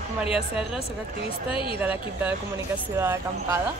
soc Maria Serra, soc activista i de l'equip de comunicació de Acampada.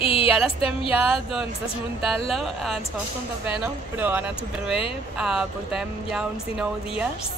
I ara estem ja doncs, desmuntant-la, ens fa bastanta pena, però ha anat superbé. Uh, portem ja uns 19 dies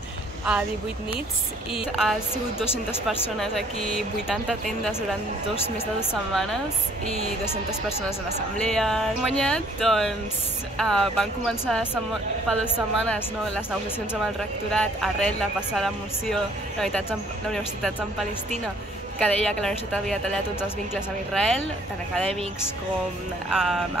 a 18 nits i ha sigut 200 persones aquí, 80 tendes durant dos, més de dues setmanes i 200 persones a l'assemblea. Hem guanyat, doncs, eh, van començar fa dues setmanes no, les negociacions amb el rectorat arrel de passar la moció d'universitats en Palestina que deia que la universitat havia tallat tots els vincles amb Israel, tant acadèmics com eh,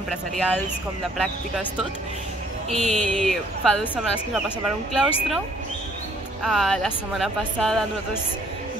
empresarials, com de pràctiques, tot. I fa dues setmanes que es va passar per un claustre Uh, la setmana passada nosaltres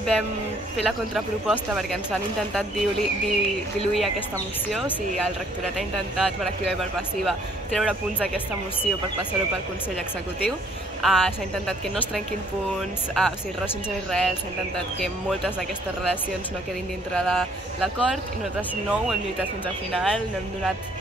vam fer la contraproposta perquè ens han intentat diluir, diluir aquesta moció, o sigui, el rectorat ha intentat per activa i per passiva treure punts d'aquesta moció per passar-ho pel Consell Executiu. Uh, s'ha intentat que no es trenquin punts, uh, o sigui, relacions amb Israel, s'ha intentat que moltes d'aquestes relacions no quedin dintre de l'acord i nosaltres no ho hem lluitat fins al final, no hem donat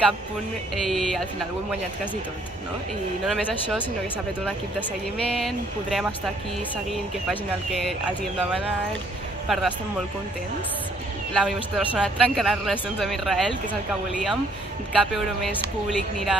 cap punt i al final ho hem guanyat quasi tot. No? I no només això, sinó que s'ha fet un equip de seguiment, podrem estar aquí seguint que facin el que els hem demanat, per tant estem molt contents. La Universitat de Barcelona trencarà relacions amb Israel, que és el que volíem. Cap euro més públic anirà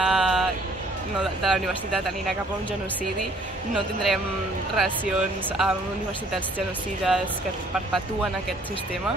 no, de la universitat anirà cap a un genocidi, no tindrem relacions amb universitats genocides que perpetuen aquest sistema.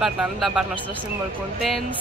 Per tant, de part nostra estem molt contents,